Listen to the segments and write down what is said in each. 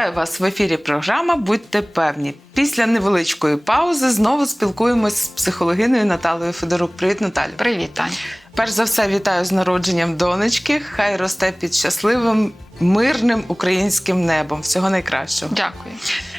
Вітаю вас в ефірі. Програма Будьте певні. Після невеличкої паузи знову спілкуємось з психологиною Наталою Федорук. Привіт, Наталю. Привіт, Тань. Перш за все, вітаю з народженням донечки. Хай росте під щасливим, мирним українським небом. Всього найкращого. Дякую.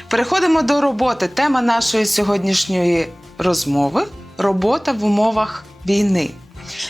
Переходимо до роботи. Тема нашої сьогоднішньої розмови робота в умовах війни.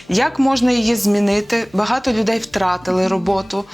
Як можна її змінити? Багато людей втратили роботу.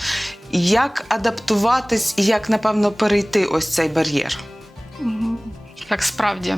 Як адаптуватись і як, напевно, перейти ось цей бар'єр? Так справді.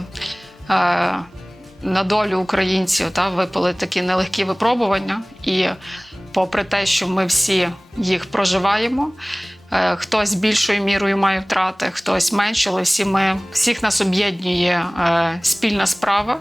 Е, на долю українців та, випали такі нелегкі випробування, і попри те, що ми всі їх проживаємо, е, хтось більшою мірою має втрати, хтось менше, але всі ми, всіх нас об'єднує е, спільна справа.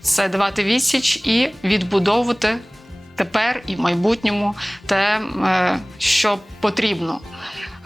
Це давати відсіч і відбудовувати тепер і в майбутньому те, е, що потрібно.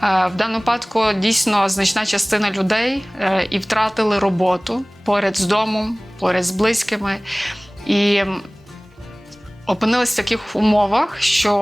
Е, В даному випадку дійсно значна частина людей е, і втратили роботу поряд з домом, поряд з близькими. І м, опинились в таких умовах, що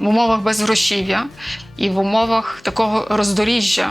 в умовах безгрошів'я і в умовах такого роздоріжжя,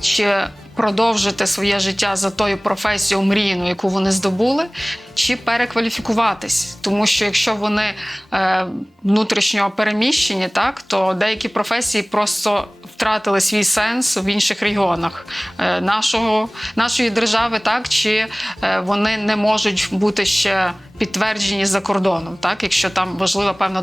чи продовжити своє життя за тою професією мрійною, яку вони здобули, чи перекваліфікуватись. Тому що якщо вони е, внутрішньо переміщені, так то деякі професії просто втратили свій сенс в інших регіонах е, нашого, нашої держави, так чи е, вони не можуть бути ще підтверджені за кордоном, так якщо там важлива певна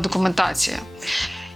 документація.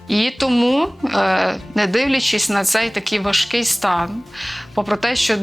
І тому, е, не дивлячись на цей такий важкий стан, попри те, що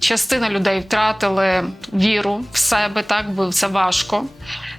частина людей втратили віру в себе, так бо це важко,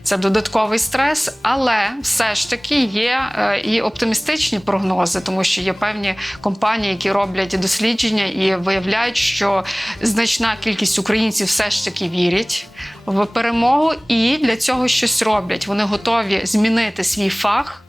це додатковий стрес, але все ж таки є е, і оптимістичні прогнози, тому що є певні компанії, які роблять дослідження і виявляють, що значна кількість українців все ж таки вірять в перемогу і для цього щось роблять. Вони готові змінити свій фах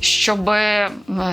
щоб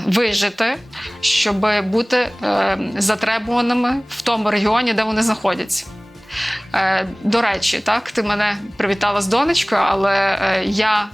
вижити, щоб бути е, затребуваними в тому регіоні, де вони знаходяться. Е, До речі, так, ти мене привітала з донечкою, але е, я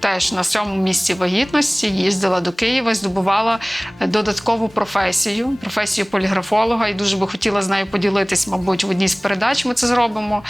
теж на сьомому місці вагітності їздила до Києва, здобувала додаткову професію, професію поліграфолога, і дуже би хотіла з нею поділитись, мабуть, в одній з передач ми це зробимо,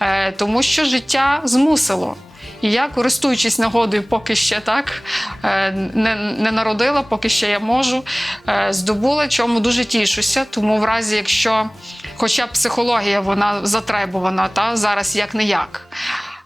Е, тому що життя змусило. І я, користуючись нагодою, поки ще так е, не, не народила, поки ще я можу, е, здобула, чому дуже тішуся. Тому в разі, якщо хоча психологія вона затребувана, та зараз як не як.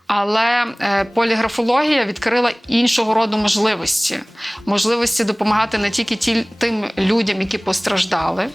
Але е, поліграфологія відкрила іншого роду можливості, можливості допомагати не тільки ті, тим людям, які постраждали.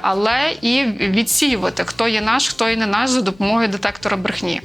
Але і відсіювати, хто є наш, хто є не наш за допомогою детектора брехні.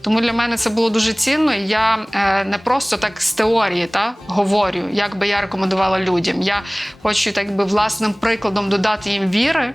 Тому для мене це було дуже цінно. і Я е, не просто так з теорії та, говорю, як би я рекомендувала людям. Я хочу так би власним прикладом додати їм віри,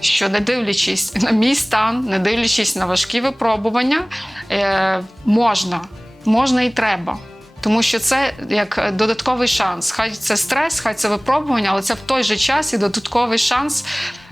що не дивлячись на мій стан, не дивлячись на важкі випробування, е, можна, можна і треба. Тому що це як додатковий шанс. Хай це стрес, хай це випробування, але це в той же час і додатковий шанс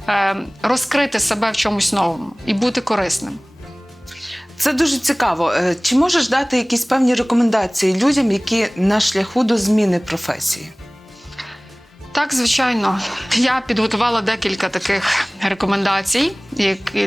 е, розкрити себе в чомусь новому і бути корисним. Це дуже цікаво. Е, Чи можеш дати якісь певні рекомендації людям, які на шляху до зміни професії? Так, звичайно, я підготувала декілька таких рекомендацій,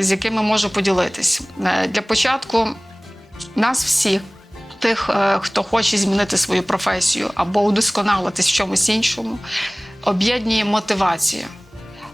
з якими можу поділитись. Е, Для початку нас всіх, тих, е, хто хоче змінити свою професію або удосконалитись в чомусь іншому, об'єднує мотивація.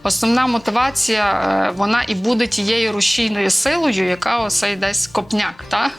Основна мотивація е, вона і буде тією рушійною силою, яка оцей десь копняк, та?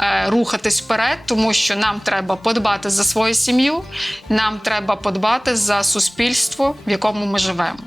Е, рухатись вперед, тому що нам треба подбати за свою сім'ю, нам треба подбати за суспільство, в якому ми живемо.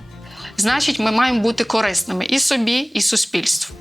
Значить, ми маємо бути корисними і собі, і суспільству.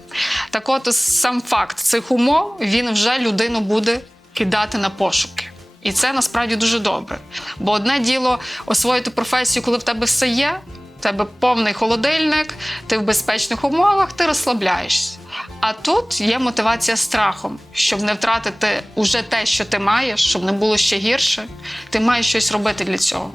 Так от, сам факт цих умов він вже людину буде кидати на пошуки. І це насправді дуже добре. Бо одне діло освоїти професію, коли в тебе все є, в тебе повний холодильник, ти в безпечних умовах, ти розслабляєшся. А тут є мотивація страхом, щоб не втратити уже те, що ти маєш, щоб не було ще гірше. Ти маєш щось робити для цього.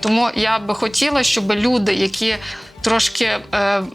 Тому я би хотіла, щоб люди, які трошки е,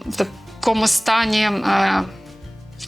в такому стані е,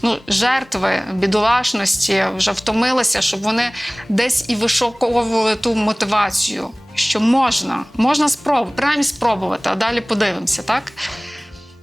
ну, жертви бідолашності, вже втомилися, щоб вони десь і вишуковували ту мотивацію, що можна, можна спробувати, принаймні спробувати, а далі подивимося, так?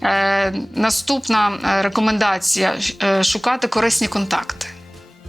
Е, наступна е, рекомендація е, шукати корисні контакти.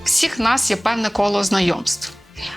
Всіх нас є певне коло знайомств.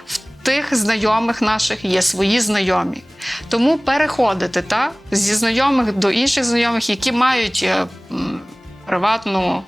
В тих знайомих наших є свої знайомі. Тому переходити та, зі знайомих до інших знайомих, які мають е, приватну.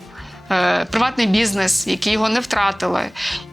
Е, Приватний бізнес, які його не втратили,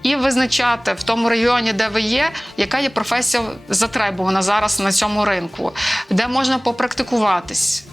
і визначати в тому регіоні, де ви є, яка є професія затребувана зараз на цьому ринку, де можна попрактикуватись,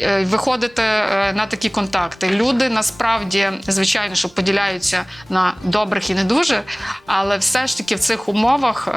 е, виходити е, на такі контакти. Люди насправді, звичайно, що поділяються на добрих і не дуже, але все ж таки в цих умовах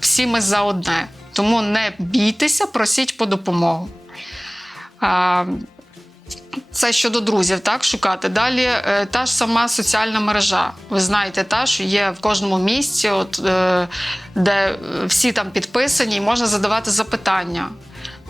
всі ми за одне. Тому не бійтеся, просіть по допомогу. Це щодо друзів, так шукати. Далі е, та ж сама соціальна мережа. Ви знаєте, та що є в кожному місці, от, е, де всі там підписані, і можна задавати запитання,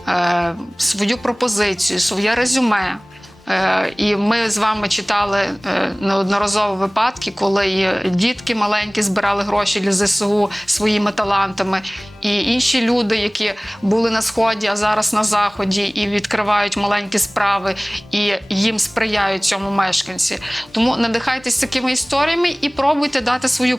е, свою пропозицію, своє резюме. Е, І ми з вами читали е, неодноразово випадки, коли і дітки маленькі збирали гроші для ЗСУ своїми талантами, і інші люди, які були на сході, а зараз на заході, і відкривають маленькі справи, і їм сприяють цьому мешканці. Тому надихайтесь такими історіями і пробуйте дати свою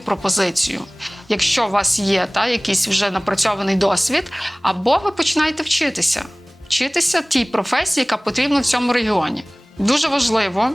пропозицію. Якщо у вас є та, якийсь вже напрацьований досвід, або ви починаєте вчитися. Вчитися тій професії, яка потрібна в цьому регіоні. Дуже важливо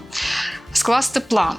скласти план.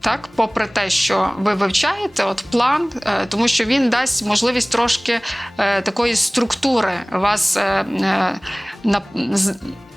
Так, попри те, що ви вивчаєте, от план, е, тому що він дасть можливість трошки е, такої структури вас е,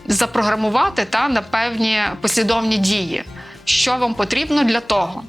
запрограмувати та, на певні послідовні дії. Що вам потрібно для того?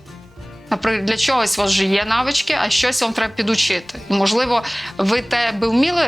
Наприклад, для чогось у вас вже є навички, а щось вам треба підучити. Можливо, ви те би вміли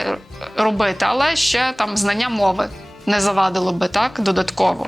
робити, але ще там знання мови не завадило би так додатково.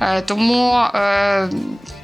Е, Тому е,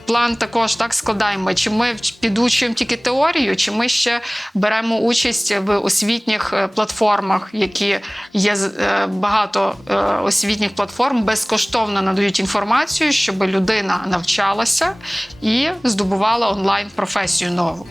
план також так складаємо. Чи ми підучуємо тільки теорію, чи ми ще беремо участь в освітніх е, платформах, які є е, багато е, освітніх платформ, безкоштовно надають інформацію, щоб людина навчалася і здобувала онлайн професію нову.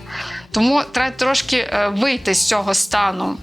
Тому треба трошки е, вийти з цього стану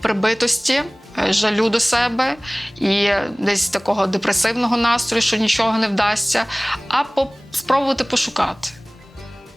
прибитості, жалю до себе і десь такого депресивного настрою, що нічого не вдасться, а спробувати пошукати.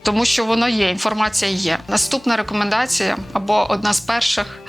Тому що воно є, інформація є. Наступна рекомендація або одна з перших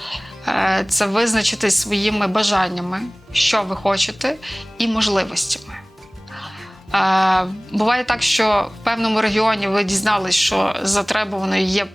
е, це визначитись своїми бажаннями, що ви хочете, і можливостями. Е, Буває так, що в певному регіоні ви дізнались, що затребуваною є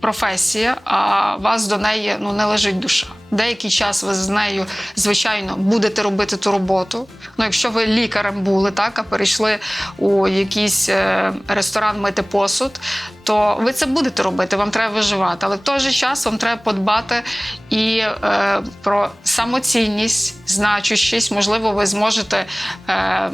професія, а вас до неї ну, не лежить душа. Деякий час ви з нею, звичайно, будете робити ту роботу. Ну, якщо ви лікарем були, так, а перейшли у якийсь е, ресторан мити посуд, то ви це будете робити, вам треба виживати. Але в той же час вам треба подбати і е, про самоцінність, значущість. Можливо, ви зможете. Е,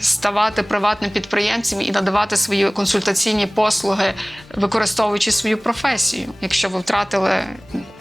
ставати приватним підприємцем і надавати свої консультаційні послуги, використовуючи свою професію, якщо ви втратили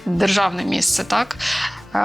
державне місце, так е,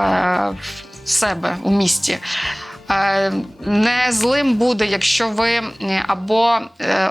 в себе у місті. Е, Не злим буде, якщо ви е, або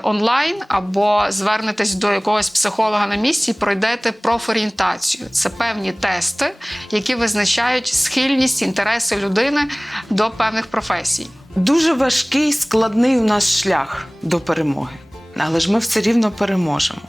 онлайн, або звернетесь до якогось психолога на місці і пройдете профорієнтацію. Це певні тести, які визначають схильність, інтереси людини до певних професій. Дуже важкий, складний у нас шлях до перемоги. Але ж ми все рівно переможемо.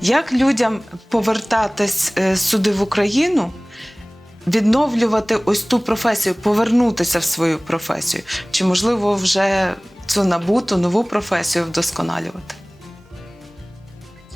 Як людям повертатись е, сюди в Україну, відновлювати ось ту професію, повернутися в свою професію? Чи можливо вже цю набуту нову професію вдосконалювати?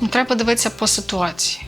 Ну, Треба дивитися по ситуації,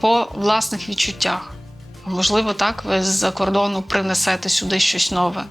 по власних відчуттях. Можливо, так, ви з-за кордону принесете сюди щось нове.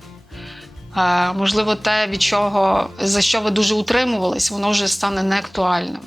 Можливо, те, від чого, за що ви дуже утримувались, воно вже стане неактуальним.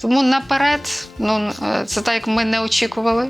Тому наперед, ну, е, це так, як ми не очікували.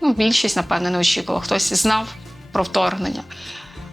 Ну, більшість, напевне, не очікувала. Хтось знав про вторгнення.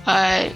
Е,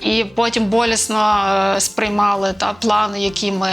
і потім болісно е, сприймали та, плани, які ми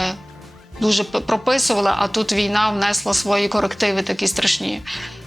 дуже прописували, а тут війна внесла свої корективи такі страшні.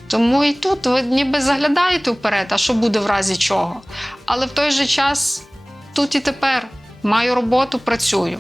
Тому і тут ви ніби заглядаєте вперед, а що буде в разі чого. Але в той же час тут і тепер маю роботу, працюю.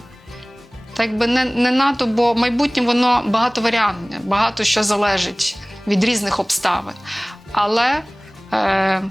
Так би не, не надто, бо майбутнє воно багатоваріантне, багато що залежить від різних обставин. Але е,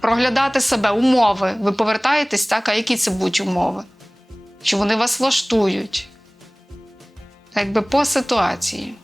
проглядати себе, умови. Ви повертаєтесь, так, а які це будуть умови? Чи вони вас влаштують? Якби по ситуації.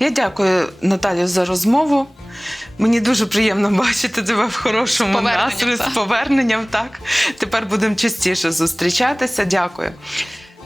Я дякую Наталю за розмову. Мені дуже приємно бачити тебе в хорошому настрої, з поверненням. Так тепер будемо частіше зустрічатися. Дякую.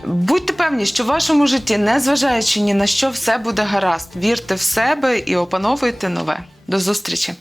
Будьте певні, що в вашому житті, незважаючи ні на що, все буде гаразд. Вірте в себе і опановуйте нове. До зустрічі!